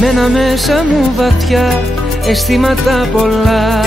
Κρυμμένα μέσα μου βαθιά αισθήματα πολλά.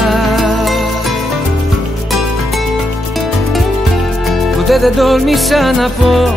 Ποτέ δεν τόλμησα να πω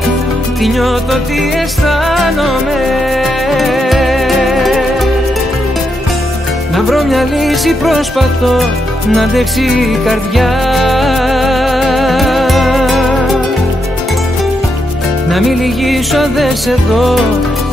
τι νιώθω, τι αισθάνομαι. Να βρω μια λύση προσπαθώ να αντέξει η καρδιά Να μην λυγίσω αν δεν σε δω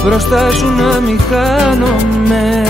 μπροστά σου να μην χάνομαι.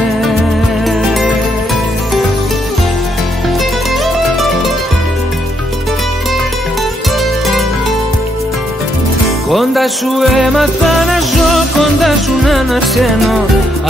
Κοντά σου έμαθα να ζω, κοντά σου να ανασένω.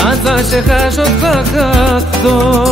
Αν θα σε χάσω θα χαθώ.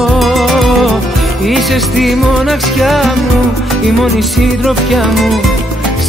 Είσαι στη μοναξιά μου, η μόνη συντροφιά μου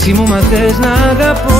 Εσύ μου μαθες να αγαπώ.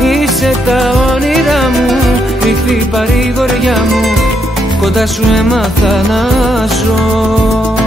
Είσαι τα όνειρά μου, κρυφή παρηγοριά μου. Κοντά σου έμαθα να ζω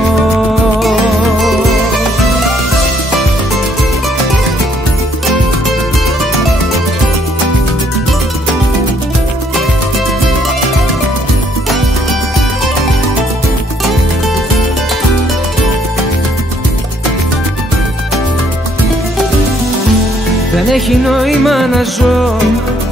Δεν έχει νόημα να ζω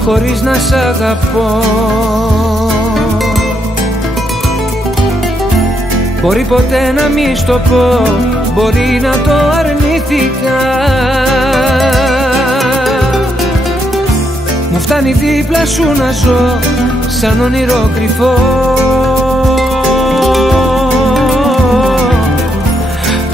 χωρίς να σ' αγαπώ. Μπορεί ποτέ να μη στο πω, μπορεί να το αρνηθήκα Μου φτάνει δίπλα σου να ζω σαν όνειρο κρυφό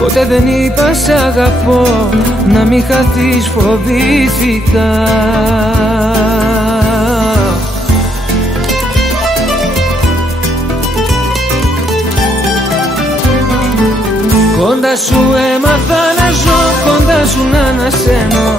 Ποτέ δεν είπα σ' αγαπώ να μην χαθείς φοβήθηκα. Κοντά σου έμαθα να ζω, κοντά σου να ανασένω.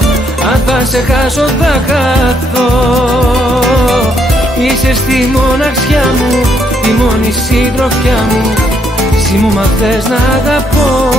Αν θα σε χάσω θα χαθώ. Είσαι στη μοναξιά μου, η μόνη συντροφιά μου Εσύ μου μαθες να αγαπώ.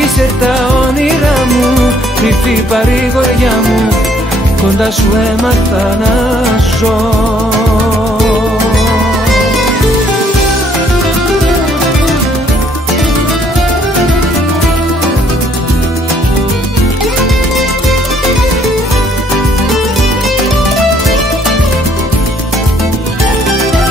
Είσαι τα όνειρά μου, κρυφή παρηγοριά μου. Κοντά σου έμαθα να ζω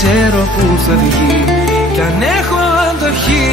ξέρω που θα βγει. Κι αν έχω αντοχή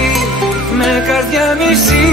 με καρδιά μισή.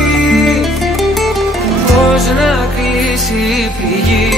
Πώς να κλείσει η πηγή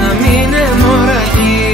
να μην αιμορραγεί.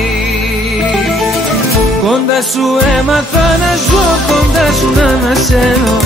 Κοντά σου έμαθα να ζω, κοντά σου να ανασένω.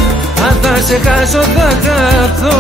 Αν θα σε χάσω θα χαθώ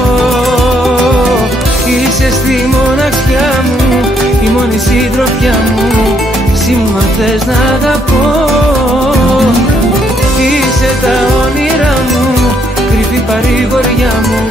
Είσαι στη μοναξιά μου, η μόνη συντροφιά μου. Εσύ μου αν θες να αγαπώ. Είσαι τα όνειρά μου, κρυφή παρηγοριά μου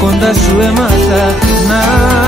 Κοντά σου έμαθα να ζω